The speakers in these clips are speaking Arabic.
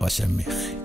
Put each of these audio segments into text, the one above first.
وشميخي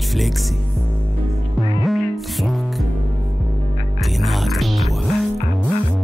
فليكسي. فوق واحد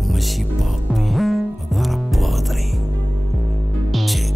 وماشي بابي. ضرب بودري. تشيك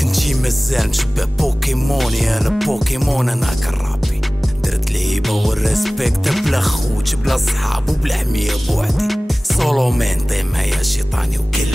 كنتي مازال مشبه بوكيموني أنا بوكيمون. أنا كرابي. درت لعيبة والريسبكت بلا خوت بلا صحاب وبلا حمية بوحدي سولو مان طيما يا شيطاني البرانسيب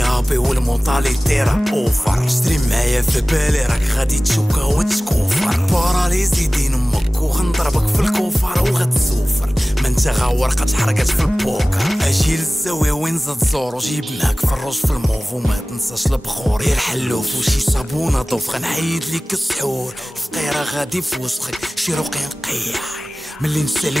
والمونتاليتي راه أوفر. اشتري معايا في بالي راك غادي تشوكا وتكوفر باراليزي دين أمك وغنضربك في الكوفر وغتسوفر. ما انت غاورقة تحرقت في البوكر. أجي للزاوية وين زاد زورو. جيبناك فروج في الموف وما تنساش البخور. يا الحلوف وشي صابونة ضوف غنحيد ليك السحور. فقيرة غادي في وسخك. شي رقي نقيح. ملي نسالي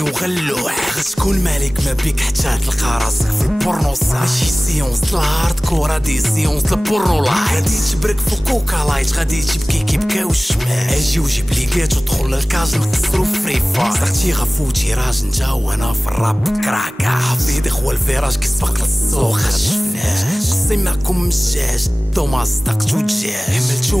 وغلوح غتكون مالك ما بيك حتى تلقى راسك في البورنو. ماشي سيونس الهارد كور دي سيونس البورنو لايت غادي تبرك في كوكا لايت غادي تبكي كيبكاو الشمال أجي وجيب لي كات ودخل للكاج نقصرو فري فاير صدقتي غفوتي راج انت وأنا في الراب كراكا. حفيد خوا الفيراج كيسبق للسوق شفناه قصي معكم مجاج دوما صدقت وجاج حملتو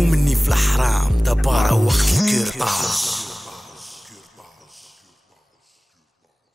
مني في الحرام دابا راه وقت الكورطاج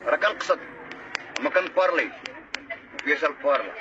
راه كنقصد وما كنبارلي فياش البارلا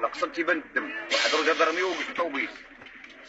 لا قصد تيبان الدم. واحد رجع ضرمي وقف الطوبيس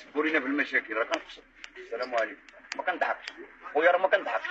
سبوا في المشاكل. راه كنقصد. السلام عليكم. ما كنضحكش. خويا راه ما كنضحكش.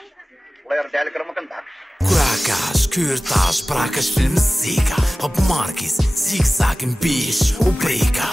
الله يرضي عليك راه ما كنضحكش. كراكاش كورتاج براكاش في المزيكا. هب ماركيز زيك زاك مبيش وبريكا.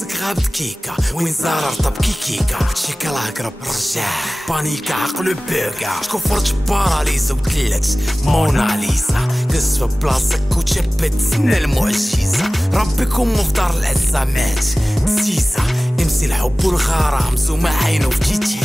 غندوزك غابت كيكا وين زارر طب كيكيكا شيكالا قرب رجع. بانيكا عقلو بوكا شكون فرج باراليزا وتلات موناليزا قز في بلاصتك وتشبت سنة المعجزة. ربكم في دار العزامات سيزا امسي الحب والغرام. زوما عينو في تيتيزا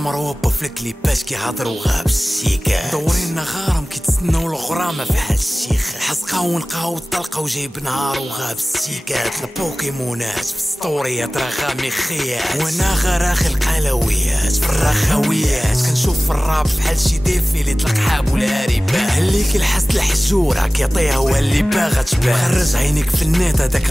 علام روبا في الكليبات كيهضروا غاب الشيكا دورينا غرام كيتسناو الغرامة في حال الشيخ حزقا ونقاو الطلقة وجايب نهار وغاب السيكات. البوكيمونات في ستوريات راه غامي خيات وأنا غراخي القلويات في الرخويات كنشوف الراب بحال شي ديفيلي طلق حاب والهاربات هليك الحس الحجورة كيعطيها هو اللي باغا تبان. خرج عينيك في النت هذاك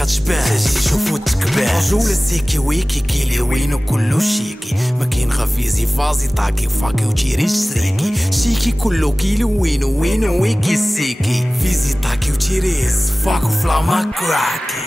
غتشبان تجي تشوفو تكبان رجولة سيكي ويكي كيلي وينو كلو شيكي. ما كاين غافيزي فازي طاكي فاكي وتيري شريكي شيكي كلو كيلو وينو وينو ويكي سيكي فيزي طاكي وتيريز فاكو فلاما كراكي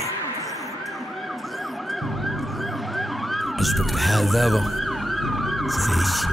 عجبك الحال دابا زيشي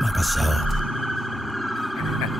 ما كتشعر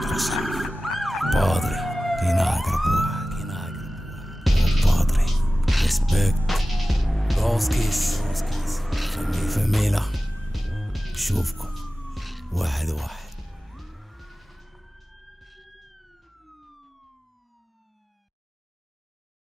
ترشح بادري كيناقر بواحد كيناقر بواحد بادري ريسبكت روسكيس فاميلا نشوفكم. واحد واحد.